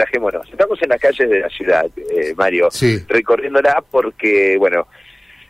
relajémonos. Estamos en las calles de la ciudad, eh, Mario, Sí. recorriéndola porque, bueno,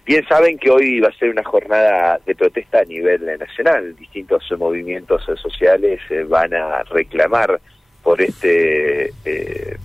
bien saben que hoy va a ser una jornada de protesta a nivel nacional. Distintos movimientos sociales eh, van a reclamar por este eh,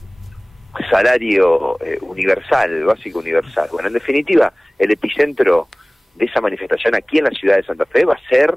salario eh, universal, básico universal. Bueno, en definitiva, el epicentro de esa manifestación aquí en la ciudad de Santa Fe va a ser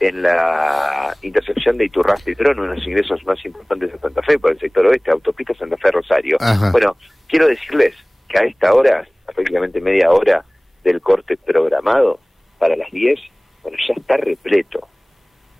en la intersección de Iturraspe y Trono, uno de los ingresos más importantes de Santa Fe, por el sector oeste, autopista Santa Fe-Rosario. Bueno, quiero decirles que a esta hora, prácticamente media hora del corte programado, para las 10, bueno, ya está repleto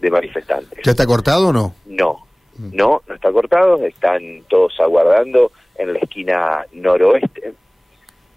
de manifestantes. ¿Ya está cortado o no? No, no, no está cortado, están todos aguardando en la esquina noroeste,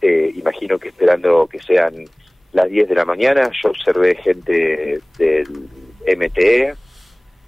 eh, imagino que esperando que sean las 10 de la mañana, yo observé gente del MTE,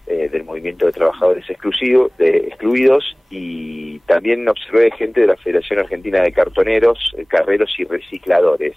eh, del Movimiento de Trabajadores Exclusivo, de Excluidos, y también observé gente de la Federación Argentina de Cartoneros, eh, Carreros y Recicladores.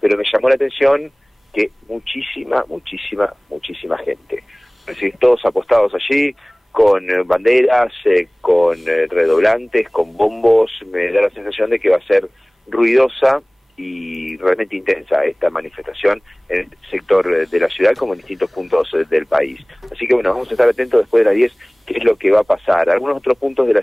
Pero me llamó la atención que muchísima, muchísima, muchísima gente. Decir, todos apostados allí, con eh, banderas, con redoblantes, con bombos, me da la sensación de que va a ser ruidosa y realmente intensa esta manifestación en el sector eh, de la ciudad como en distintos puntos eh, del país. Así que bueno, vamos a estar atentos después de las 10 qué es lo que va a pasar. Algunos otros puntos de la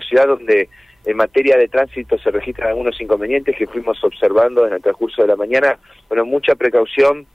ciudad donde en materia de tránsito se registran algunos inconvenientes que fuimos observando en el transcurso de la mañana. Bueno, mucha precaución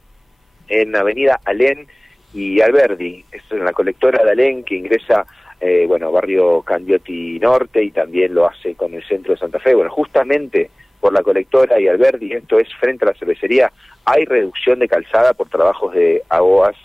en Avenida Alén y Alberdi, es en la colectora de Alén que ingresa, eh, bueno, barrio Candioti Norte y también lo hace con el centro de Santa Fe. Bueno, justamente la colectora y Alberdi, esto es frente a la cervecería, hay reducción de calzada por trabajos de aguas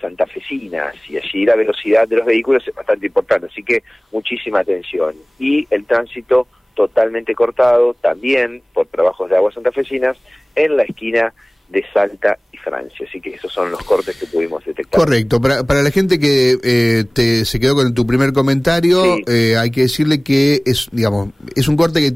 santafesinas y allí la velocidad de los vehículos es bastante importante, así que muchísima atención. Y el tránsito totalmente cortado también por trabajos de aguas santafesinas en la esquina de Salta y Francia. Así que esos son los cortes que pudimos detectar. Correcto. Para, para la gente que eh, te, se quedó con tu primer comentario, Sí. eh, hay que decirle que es, digamos, es un corte que,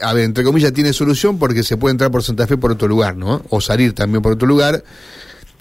a ver, entre comillas, tiene solución porque se puede entrar por Santa Fe por otro lugar, ¿no? O salir también por otro lugar.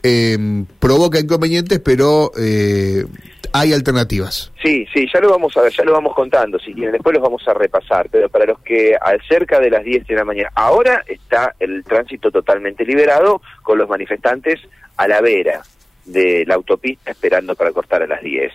Eh, provoca inconvenientes, pero eh, hay alternativas. Sí, sí, ya lo vamos a ya lo vamos contando, si quieren, después los vamos a repasar, pero para los que al cerca de las 10 de la mañana, ahora está el tránsito totalmente liberado con los manifestantes a la vera de la autopista esperando para cortar a las 10.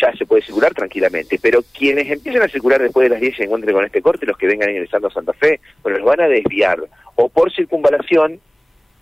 Ya se puede circular tranquilamente, pero quienes empiecen a circular después de las 10 y se encuentren con este corte, los que vengan ingresando a Santa Fe, bueno, los van a desviar o por circunvalación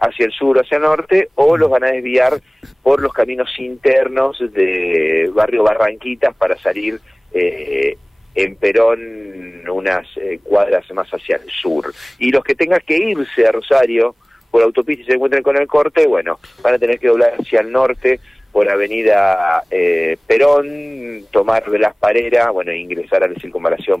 hacia el sur o hacia el norte o los van a desviar por los caminos internos de barrio Barranquitas para salir eh, en Perón unas eh, cuadras más hacia el sur. Y los que tengan que irse a Rosario por autopista y se encuentren con el corte, bueno, van a tener que doblar hacia el norte por avenida eh, Perón, tomar Velas Parera, bueno, e ingresar a la circunvalación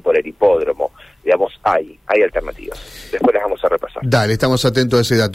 por el hipódromo. Digamos, hay, hay alternativas. Después las vamos a repasar. Dale, estamos atentos a ese dato.